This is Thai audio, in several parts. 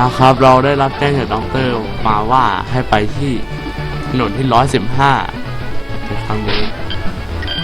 นะครับ เราได้รับแจ้งจากด็อกเตอร์มาว่าให้ไปที่ถนนที่ร้อยสิบห้าในครั้งนี้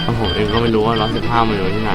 แล้วผมเองก็ไม่รู้ว่าร้อยสิบห้ามันอยู่ที่ไหน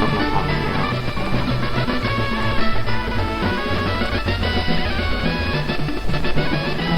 ต้องมาทำนะครับ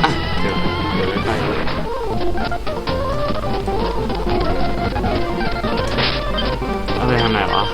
อะเดี๋ยวเดี๋ยวไปๆเลยเอาไปทางไหนวะ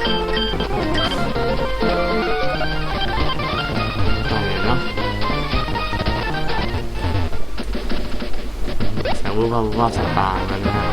แสงวูบวาบวูบวาบสายตากันนะฮะ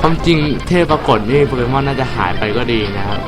ความจริงเทพปรากฏนี่โปเกมอนน่าจะหายไปก็ดีนะครับ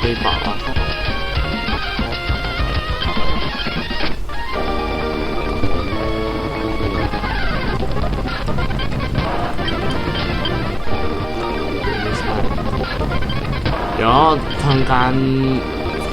ไม่บอก ดี๋ยวทางการ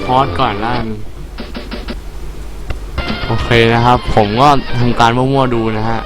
พอดก่อนล่นโอเคนะครับ ผมก็ทำการมั่วๆดูนะฮะ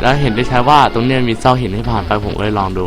แล้วเห็นได้ชัดว่าตรงนี้มีเส้าหินให้ผ่านไปผมก็เลยลองดู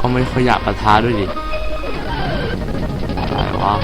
ก็ไม่ค่อยอยากประท้าด้วยดิอะไรวะ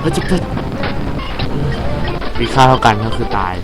เฮ้ยจะเป็น มีค่าเท่ากันก็คือตาย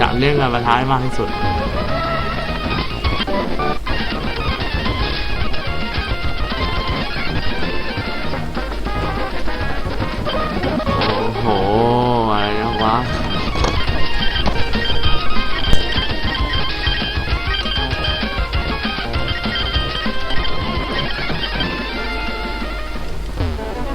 จะเลี่ยงการประท้ายมากที่สุด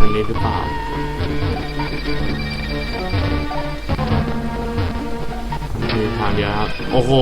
อันนี้หรือเปล่ามีทางเดียวครับ โอ้โห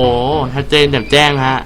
ชัดเจนแจ่มแจ้งฮะ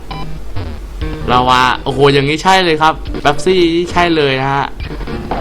ลาวาโอ้โห อย่างนี้ใช่เลยครับแป๊บซี่ใช่เลยนะฮะ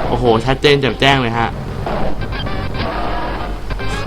โอ้โห ชัดเจนแจ่มแจ้งเลยฮะ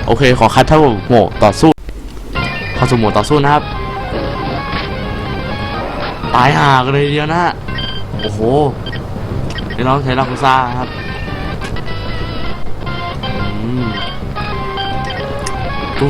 โอเค ขอคัดท่าโหมดต่อสู้เข้าสู่โหมดต่อสู้นะครับ ตายห่ากันเลยเดียวนะฮะ โอ้โหเดี๋ยวเราใช้ลาคุซ่าครับ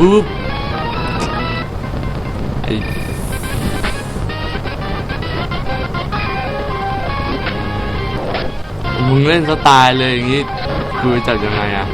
ปุ๊บไอมึงเล่นสไตล์เลยอย่างงี้กูจะจับยังไงอะ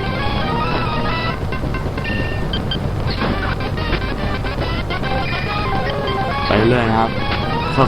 ไปเรื่อยนะครับ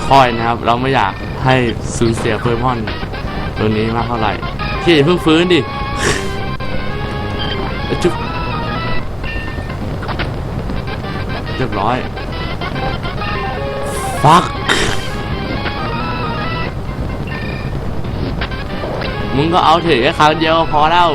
ค่อยๆนะครับ เราไม่อยากให้สูญเสียเพิ่มอนตัวนี้มากเท่าไหร่พี่เพิ่งฟื้นดิจุ๊บ รียบร้อย ฟัก มึงก็เอาเถอะแค่ครั้งเดียวก็พอแล้ว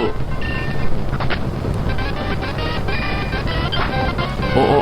โอ้โอ้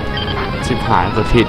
ชิบหายกดผิด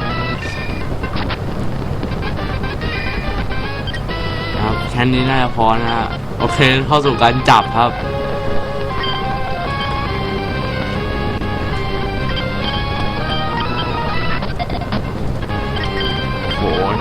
นะครับแค่นี้น่าจะพอนะฮะ โอเคเข้าสู่การจับครับ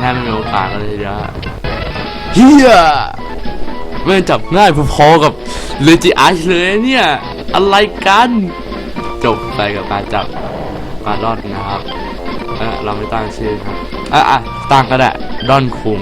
โหแทบไม่มีโอกาสเลยทีเดียวอะเฮียไม่งจับง่ายพอๆกับเลจิอาร์เลยเนี่ย อะไรกัน จบไปกับการจับปลาดอนนะครับเออเราไม่ตั้งชื่อครับอะอะตั้งก็ได้ดอนคุง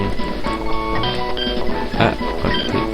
เออกดผิด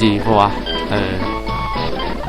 จีปะวะเออ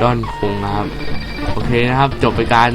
ดอนคุงนะครับ โอเคนะครับ จบไปการ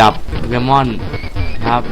จับโปเกมอนนะครับ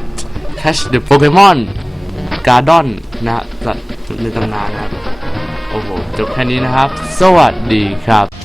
Catch the Pokemon Garden นะในตำนานนะครับ โอ้โห จบแค่นี้นะครับ สวัสดีครับ